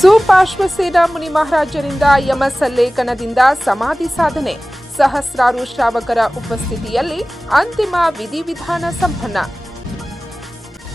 ಸುಪಾರ್ಶ್ವಸೇನಾ ಮುನಿ ಮಹಾರಾಜರಿಂದ ಯಮಸಲ್ಲೇಖನದಿಂದ ಸಮಾಧಿ ಸಾಧನೆ. ಸಹಸ್ರಾರು ಶ್ರಾವಕರ ಉಪಸ್ಥಿತಿಯಲ್ಲಿ ಅಂತಿಮ ವಿಧಿವಿಧಾನ ಸಂಪನ್ನ.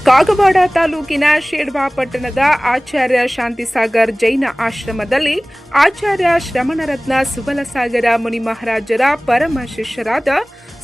ಕಾಗವಾಡ ತಾಲೂಕಿನ ಶೇಡ್ವಾ ಪಟ್ಟಣದ ಆಚಾರ್ಯ ಶಾಂತಿಸಾಗರ್ ಜೈನ ಆಶ್ರಮದಲ್ಲಿ ಆಚಾರ್ಯ ಶ್ರಮಣರತ್ನ ಸುಬಲಸಾಗರ ಮುನಿ ಮಹಾರಾಜರ ಪರಮ ಶಿಷ್ಯರಾದ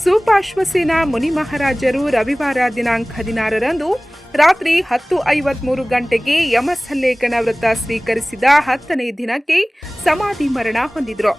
ಸುಪಾರ್ಶ್ವಸೇನ ಮುನಿ ಮಹಾರಾಜರು ರವಿವಾರ ದಿನಾಂಕ ಹದಿನಾರರಂದು ರಾತ್ರಿ ಹತ್ತು ಐವತ್ಮೂರು ಗಂಟೆಗೆ ಯಮಸಲ್ಲೇಖನ ವ್ರತ ಸ್ವೀಕರಿಸಿದ ಹತ್ತನೇ ದಿನಕ್ಕೆ ಸಮಾಧಿ ಮರಣ ಹೊಂದಿದ್ರು.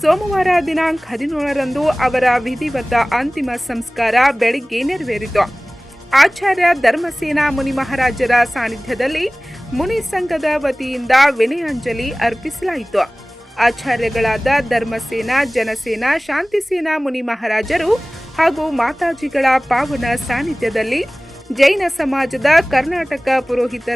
ಸೋಮವಾರ ದಿನಾಂಕ ಹದಿನೇಳರಂದು ಅವರ ವಿಧಿವತ ಅಂತಿಮ ಸಂಸ್ಕಾರ ಬೆಳಿಗ್ಗೆ ನೆರವೇರಿತು. ಆಚಾರ್ಯ ಧರ್ಮಸೇನಾ ಮುನಿ ಮಹಾರಾಜರ ಸಾನ್ನಿಧ್ಯದಲ್ಲಿ ಮುನಿ ಸಂಘದ ವತಿಯಿಂದ ವಿನಯಾಂಜಲಿ ಅರ್ಪಿಸಲಾಯಿತು. ಆಚಾರ್ಯಗಳಾದ ಧರ್ಮಸೇನಾ, ಜನಸೇನಾ, ಶಾಂತಿಸೇನಾ ಮುನಿ ಮಹಾರಾಜರು ಹಾಗೂ ಮಾತಾಜಿಗಳ ಪಾವನ ಸಾನ್ನಿಧ್ಯದಲ್ಲಿ ಜೈನ ಸಮಾಜದ ಕರ್ನಾಟಕ ಪುರೋಹಿತ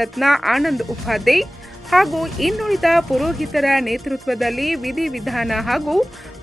ರತ್ನ ಆನಂದ್ ಉಪಾಧ್ಯಾಯ್ ಹಾಗೂ ಇನ್ನುಳಿದ ಪುರೋಹಿತರ ನೇತೃತ್ವದಲ್ಲಿ ವಿಧಿವಿಧಾನ ಹಾಗೂ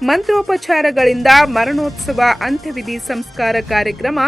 ಮಂತ್ರೋಪಚಾರಗಳಿಂದ ಮರಣೋತ್ಸವ ಅಂತ್ಯವಿಧಿ ಸಂಸ್ಕಾರ ಕಾರ್ಯಕ್ರಮ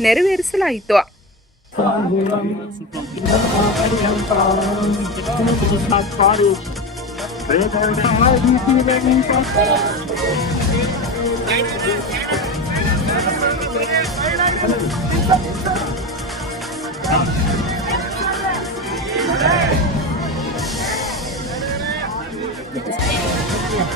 ನೆರವೇರಿಸಲಾಯಿತು.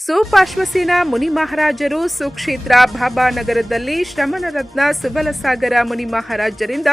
ಸುಪಾರ್ಶ್ವಸೇನ ಮುನಿ ಮಹಾರಾಜರು ಸುಕ್ಷೇತ್ರ ಭಾಬಾನಗರದಲ್ಲಿ ಶ್ರಮಣರತ್ನ ಸುಬಲಸಾಗರ ಮುನಿ ಮಹಾರಾಜರಿಂದ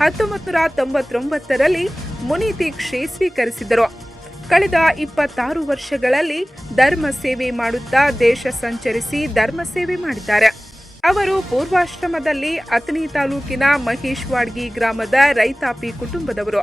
ಹತ್ತೊಂಬತ್ತು ನೂರ ತೊಂಬತ್ತೊಂಬತ್ತರಲ್ಲಿ ಮುನಿ ದೀಕ್ಷೆ ಸ್ವೀಕರಿಸಿದರು. ಕಳೆದ ಇಪ್ಪತ್ತಾರು ವರ್ಷಗಳಲ್ಲಿ ಧರ್ಮ ಸೇವೆ ಮಾಡುತ್ತಾ ದೇಶ ಸಂಚರಿಸಿ ಧರ್ಮ ಸೇವೆ ಮಾಡಿದ್ದಾರೆ. ಅವರು ಪೂರ್ವಾಶ್ರಮದಲ್ಲಿ ಅತನಿ ತಾಲೂಕಿನ ಮಹೇಶ್ವಾಡ್ಗಿ ಗ್ರಾಮದ ರೈತಾಪಿ ಕುಟುಂಬದವರು.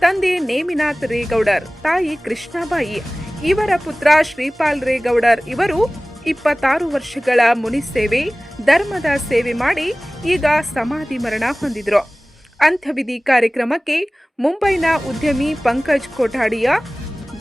ತಂದೆ ನೇಮಿನಾಥ್ ರೇಗೌಡರ್, ತಾಯಿ ಕೃಷ್ಣಾಬಾಯಿ, ಇವರ ಪುತ್ರ ಶ್ರೀಪಾಲ್ ರೇಗೌಡರ್ ಇವರು ಇಪ್ಪತ್ತಾರು ವರ್ಷಗಳ ಮುನಿ ಸೇವೆ, ಧರ್ಮದ ಸೇವೆ ಮಾಡಿ ಈಗ ಸಮಾಧಿ ಮರಣ ಹೊಂದಿದ್ರು. ಅಂತ್ಯವಿಧಿ ಕಾರ್ಯಕ್ರಮಕ್ಕೆ ಮುಂಬೈನ ಉದ್ಯಮಿ ಪಂಕಜ್ ಕೋಠಾಡಿಯ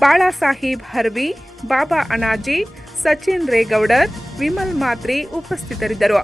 ಬಾಳಾಸಾಹೇಬ್ ಹರ್ವಿ, ಬಾಬಾ ಅಣಾಜಿ, ಸಚಿನ್ ರೇಗೌಡರ್, ವಿಮಲ್ ಮಾತ್ರೆ ಉಪಸ್ಥಿತರಿದ್ದರು.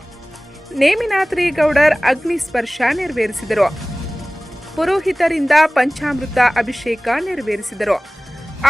ನೇಮಿನಾಥ್ ರೇಗೌಡರ್ ಅಗ್ನಿ ಸ್ಪರ್ಶ ನೆರವೇರಿಸಿದರು. ಪುರೋಹಿತರಿಂದ ಪಂಚಾಮೃತ ಅಭಿಷೇಕ ನೆರವೇರಿಸಿದರು.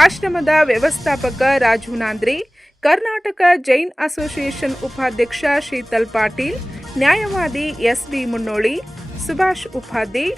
ಆಶ್ರಮದ ವ್ಯವಸ್ಥಾಪಕ ರಾಜು ನಾಂದ್ರಿ, ಕರ್ನಾಟಕ ಜೈನ್ ಅಸೋಸಿಯೇಷನ್ ಉಪಾಧ್ಯಕ್ಷ ಶೀತಲ್ ಪಾಟೀಲ್, ನ್ಯಾಯವಾದಿ ಎಸ್ ಬಿ ಮುನ್ನೋಳಿ ಸುಭಾಷ್ ಉಪಾಧ್ಯಾಯ್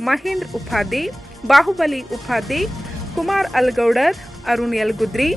ಮಹೇಂದ್ರ ಉಪಾಧ್ಯಾಯ್ ಬಾಹುಬಲಿ ಉಪಾಧ್ಯಾಯ್ ಕುಮಾರ್ ಅಲ್ಗೌಡರ್ ಅರುಣ್ ಯಲ್ಗುದ್ರಿ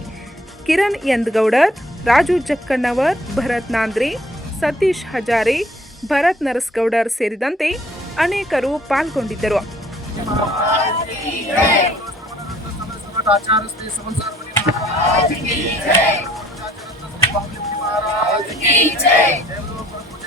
ಕಿರಣ್ ಯಂದಗೌಡರ್ ರಾಜು ಜಕ್ಕಣ್ಣವರ್ ಭರತ್ ನಾಂದ್ರಿ ಸತೀಶ್ ಹಜಾರೆ ಭರತ್ ನರಸ್ಗೌಡರ್ ಸೇರಿದಂತೆ ಅನೇಕರು ಪಾಲ್ಗೊಂಡಿದ್ದರು आचार्य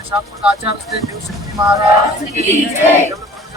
शाश्वत आचार्य श्री देव शक्ति महाराज।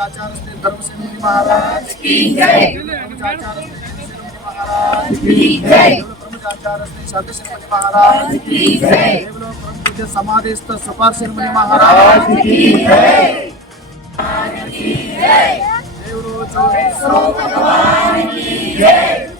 आचार्य श्री धर्म शक्ति महाराज। आचार्य महाराज। श्री शांति महाराज समाधि शर्मणि महाराज। देवरो जो भगवान की जय।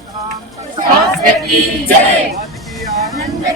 जय। आनंद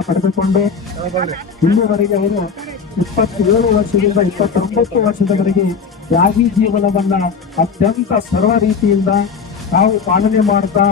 ಪಡೆದುಕೊಂಡು ಇಲ್ಲಿವರೆಗೆ ಅವರು ಇಪ್ಪತ್ತೇಳು ವರ್ಷದಿಂದ ಇಪ್ಪತ್ತೊಂಬತ್ತು ವರ್ಷದವರೆಗೆ ತ್ಯಾಗಿ ಜೀವನವನ್ನ ಅತ್ಯಂತ ಸರ್ವ ರೀತಿಯಿಂದ ತಾವು ಪಾಲನೆ ಮಾಡ್ತಾ,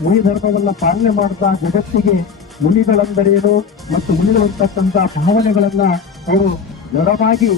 ಮುನಿ ಧರ್ಮವನ್ನ ಪಾಲನೆ ಮಾಡ್ತಾ, ಜಗತ್ತಿಗೆ ಮುನಿಗಳೆಂದರೇನು ಮತ್ತು ಮುನಿಗಳಿರ್ತಕ್ಕಂಥ ಭಾವನೆಗಳನ್ನ ಅವರು ದೃಢವಾಗಿ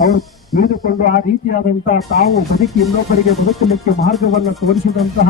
ಅವರು ತಿಳಿದುಕೊಂಡು ಆ ರೀತಿಯಾದಂತಹ ತಾವು ಬದುಕಿ ಇನ್ನೊಬ್ಬರಿಗೆ ಬದುಕಲಿಕ್ಕೆ ಮಾರ್ಗವನ್ನು ತೋರಿಸಿದಂತಹ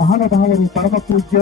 ಮಹಾನುಭಾವರು ಪರಮ ಪೂಜ್ಯ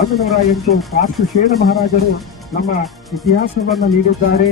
ಒಂದು ನೂರ ಎಂಟು ಪಾರ್ಶ್ವಶೇಣ ಮಹಾರಾಜರು ನಮ್ಮ ಇತಿಹಾಸವನ್ನು ನೀಡಿದ್ದಾರೆ.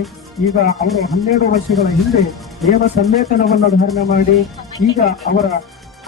ಈಗ ಅವರು ಹನ್ನೆರಡು ವರ್ಷಗಳ ಹಿಂದೆ ದೇವ ಸಲ್ಲೇಖನವನ್ನ ಧಾರಣೆ ಮಾಡಿ, ಈಗ ಅವರ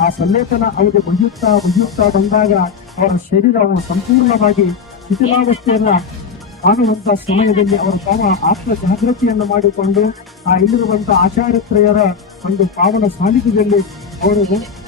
ಆ ಸಲ್ಲೇಖನ ಅವರಿಗೆ ಮುಗಿಯುತ್ತಾ ಮುಗಿಯುತ್ತಾ ಬಂದಾಗ ಅವರ ಶರೀರವು ಸಂಪೂರ್ಣವಾಗಿ ಶಿಥಿಲಾವಸ್ಥೆಯನ್ನು ಆಗುವಂತ ಸಮಯದಲ್ಲಿ ಅವರು ತಾವ ಆತ್ಮ ಜಾಗೃತಿಯನ್ನು ಮಾಡಿಕೊಂಡು, ಆ ಇಲ್ಲಿರುವಂತಹ ಆಚಾರ್ಯತ್ರಯರ ಒಂದು ಪಾವನ ಸಾನ್ನಿಧ್ಯದಲ್ಲಿ ಅವರು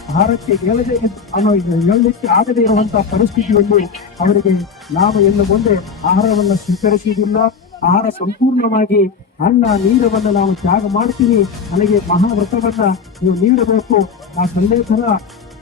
ಆಹಾರಕ್ಕೆ ಗೆಲ್ಲದೆ ಅನ್ನೋ ಹೇಳಲಿಕ್ಕೆ ಆಗದೇ ಇರುವಂತಹ ಪರಿಸ್ಥಿತಿಯಲ್ಲಿ ಅವರಿಗೆ ನಾವು ಎಲ್ಲ ಮುಂದೆ ಆಹಾರವನ್ನು ಸ್ವೀಕರಿಸುವುದಿಲ್ಲ. ಆಹಾರ ಸಂಪೂರ್ಣವಾಗಿ ಅನ್ನ, ನೀರವನ್ನು ನಾವು ತ್ಯಾಗ ಮಾಡ್ತೀವಿ. ನನಗೆ ಮಹಾವ್ರತವನ್ನ ನೀವು ನೀಡಬೇಕು. ಆ ಸಲ್ಲೇಖನ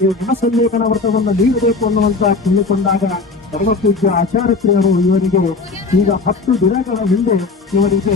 ನೀವು ಗುಣಸಲ್ಲೇಖನ ವ್ರತವನ್ನು ನೀಡಬೇಕು ಅನ್ನುವಂತ ಕೇಳಿಕೊಂಡಾಗ ಸರ್ವಪೂಜ್ಯ ಆಚಾರ್ಯರು ಇವರಿಗೆ ಈಗ ಹತ್ತು ದಿನಗಳ ಹಿಂದೆ ಇವರಿಗೆ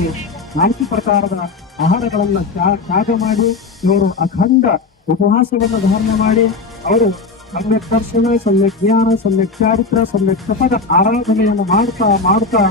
ನಾಲ್ಕು ಪ್ರಕಾರದ ಆಹಾರಗಳನ್ನು ತ್ಯಾ- ತ್ಯಾಗ ಮಾಡಿ, ಇವರು ಅಖಂಡ ಉಪವಾಸವನ್ನು ಧಾರಣೆ ಮಾಡಿ ಅವರು ಸಮ್ಯಕ್ ದರ್ಶನ, ಸಮ್ಯಕ್ ಜ್ಞಾನ, ಸಮ್ಯಕ್ ಚಾರಿತ್ರ, ಸಮ್ಯಕ್ ತಪದ ಆರಾಧನೆಯನ್ನು ಮಾಡ್ತಾ ಮಾಡ್ತಾ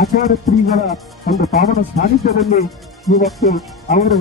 ಆಚಾರ್ಯ ಶ್ರೀಗಳ ಒಂದು ಪಾವನ ಸಾನ್ನಿಧ್ಯದಲ್ಲಿ ಇವತ್ತು ಅವರು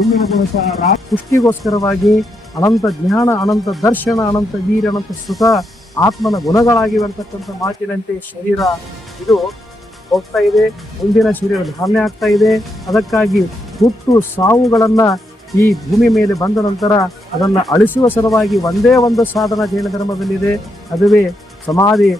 ಇಂದಿನ ದಿವಸ ರಾ ಪುಷ್ಟಿಗೋಸ್ಕರವಾಗಿ ಅನಂತ ಜ್ಞಾನ, ಅನಂತ ದರ್ಶನ, ಅನಂತ ವೀರ ಅನಂತ ಸುಖ, ಆತ್ಮನ ಗುಣಗಳಾಗಿವೆ ಬರ್ತಕ್ಕಂಥ ಮಾತಿನಂತೆ ಶರೀರ ಇದು ಹೋಗ್ತಾ ಇದೆ. ಮುಂದಿನ ಶರೀರ ಧಾರಣೆ ಆಗ್ತಾ ಇದೆ. ಅದಕ್ಕಾಗಿ ಹುಟ್ಟು ಸಾವುಗಳನ್ನ ಈ ಭೂಮಿ ಮೇಲೆ ಬಂದ ನಂತರ ಅದನ್ನು ಅಳಿಸುವ ಸಲುವಾಗಿ ಒಂದೇ ಒಂದು ಸಾಧನ ಜೈನ ಧರ್ಮದಲ್ಲಿದೆ. ಅದುವೇ ಸಮಾಧಿ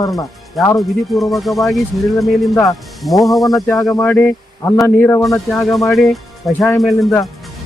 ಮರಣ ಯಾರು ವಿಧಿಪೂರ್ವಕವಾಗಿ ಶರೀರದ ಮೇಲಿಂದ ಮೋಹವನ್ನು ತ್ಯಾಗ ಮಾಡಿ, ಅನ್ನ ನೀರವನ್ನು ತ್ಯಾಗ ಮಾಡಿ, ಕಷಾಯ ಮೇಲಿಂದ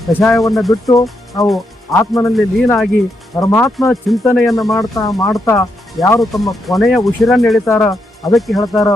ಕಷಾಯವನ್ನು ಬಿಟ್ಟು ಅವು ಆತ್ಮನಲ್ಲಿ ಲೀನಾಗಿ ಪರಮಾತ್ಮ ಚಿಂತನೆಯನ್ನು ಮಾಡ್ತಾ ಮಾಡ್ತಾ ಯಾರು ತಮ್ಮ ಕೊನೆಯ ಉಸಿರನ್ನ ಎಳಿತಾರ ಅದಕ್ಕೆ ಹೇಳ್ತಾರ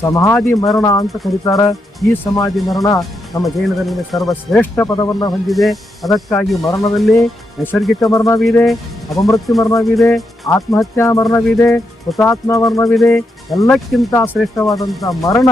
ಸಮಾಧಿ ಮರಣ ಅಂತ ಕರೀತಾರ. ಈ ಸಮಾಧಿ ಮರಣ ನಮ್ಮ ಜೈನದಲ್ಲಿ ಸರ್ವಶ್ರೇಷ್ಠ ಪದವನ್ನು ಹೊಂದಿದೆ. ಅದಕ್ಕಾಗಿ ಮರಣದಲ್ಲಿ ನೈಸರ್ಗಿಕ ಮರಣವಿದೆ, ಅಪಮೃತ್ಯು ಮರಣವಿದೆ, ಆತ್ಮಹತ್ಯಾ ಮರಣವಿದೆ, ಹುತಾತ್ಮ ಮರಣವಿದೆ. ಎಲ್ಲಕ್ಕಿಂತ ಶ್ರೇಷ್ಠವಾದಂಥ ಮರಣ,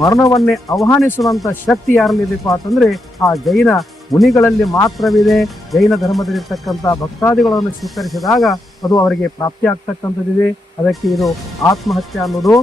ಮರಣವನ್ನೇ ಆಹ್ವಾನಿಸುವಂಥ ಶಕ್ತಿ ಯಾರಲ್ಲಿದೆಪ್ಪ ಅಂತಂದರೆ ಆ ಜೈನ ಮುನಿಗಳಲ್ಲಿ ಮಾತ್ರವಿದೆ. ಜೈನ ಧರ್ಮದಲ್ಲಿರ್ತಕ್ಕಂಥ ಭಕ್ತಾದಿಗಳನ್ನು ಸ್ವೀಕರಿಸಿದಾಗ ಅದು ಅವರಿಗೆ ಪ್ರಾಪ್ತಿ ಆಗ್ತಕ್ಕಂಥದ್ದಿದೆ ಅದಕ್ಕೆ ಇದು ಆತ್ಮಹತ್ಯೆ ಅನ್ನೋದು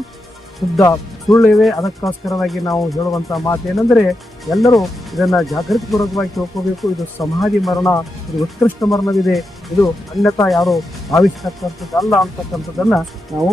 ಶುದ್ಧ ಸುಳ್ಳಿವೆ. ಅದಕ್ಕೋಸ್ಕರವಾಗಿ ನಾವು ಹೇಳುವಂತ ಮಾತೇನೆಂದರೆ, ಎಲ್ಲರೂ ಇದನ್ನ ಜಾಗೃತಿಪೂರ್ವಕವಾಗಿ ತಿಳ್ಕೋಬೇಕು. ಇದು ಸಮಾಧಿ ಮರಣ, ಇದು ಉತ್ಕೃಷ್ಟ ಮರಣವಿದೆ. ಇದು ಅನ್ಯತಾ ಯಾರು ಭಾವಿಸ್ತಕ್ಕಂಥದ್ದಲ್ಲ ಅಂತಕ್ಕಂಥದ್ದನ್ನ ನಾವು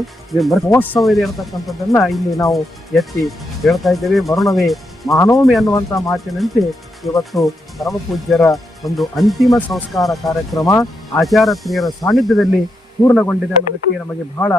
ಮಹೋತ್ಸವ ಇದೆ ಅಂತಕ್ಕಂಥದ್ದನ್ನ ಇಲ್ಲಿ ನಾವು ಎತ್ತಿ ಹೇಳ್ತಾ ಇದ್ದೇವೆ. ಮರಣವೇ ಮಾನವಮಿ ಅನ್ನುವಂತ ಮಾತಿನಂತೆ ಇವತ್ತು ಪರಮಪೂಜ್ಯರ ಒಂದು ಅಂತಿಮ ಸಂಸ್ಕಾರ ಕಾರ್ಯಕ್ರಮ ಆಚಾರ್ಯತ್ರಿಯರ ಸಾನ್ನಿಧ್ಯದಲ್ಲಿ ಪೂರ್ಣಗೊಂಡಿದೆ ಅನ್ನೋದಕ್ಕೆ ನಮಗೆ ಬಹಳ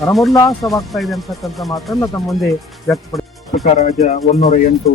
ಪರಮೋಲ್ಲಾಸವಾಗ್ತಾ ಇದೆ ಅಂತಕ್ಕಂಥ ಮಾತನ್ನ ತಮ್ಮ ಮುಂದೆ ವ್ಯಕ್ತಪಡಿಸ ರಾಜ ಒಂದೂರ ಎಂಟು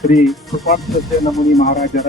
ಶ್ರೀ ಕೃಪಾಸೇನ ಮುನಿ ಮಹಾರಾಜರ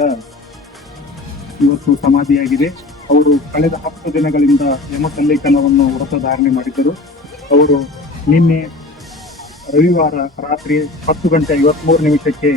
ಇವತ್ತು ಸಮಾಧಿಯಾಗಿದೆ. ಅವರು ಕಳೆದ ಹತ್ತು ದಿನಗಳಿಂದ ಯಮಕಲ್ಲೇಖನವನ್ನು ವ್ರತ ಧಾರಣೆ ಮಾಡಿದ್ದರು. ಅವರು ನಿನ್ನೆ ರವಿವಾರ ರಾತ್ರಿ ಹತ್ತು ಗಂಟೆ ಐವತ್ಮೂರು ನಿಮಿಷಕ್ಕೆ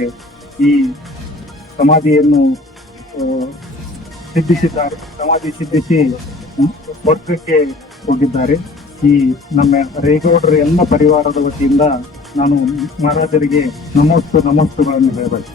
ಈ ಸಮಾಧಿಯನ್ನು ಸಿದ್ಧಿಸಿದ್ದಾರೆ. ಸಮಾಧಿ ಸಿದ್ಧಿಸಿ ಸ್ವರ್ಗಕ್ಕೆ ಹೋಗಿದ್ದಾರೆ. ಈ ನಮ್ಮ ರೇಗೌಡರ ಎಲ್ಲ ಪರಿವಾರದ ವತಿಯಿಂದ ನಾನು ಮಹಾರಾಜರಿಗೆ ನಮಸ್ತು ನಮಸ್ತುಗಳನ್ನು ಹೇಳಬೇಕು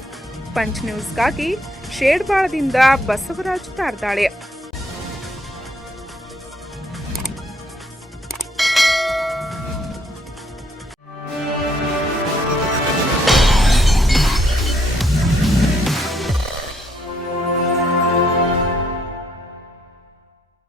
ಪಂಚ್ ನ್ಯೂಸ್ಗಾಗಿ ಶೇಡ್ಬಾಳದಿಂದ ಬಸವರಾಜ್ ತಾರ್ದಾಳೆ.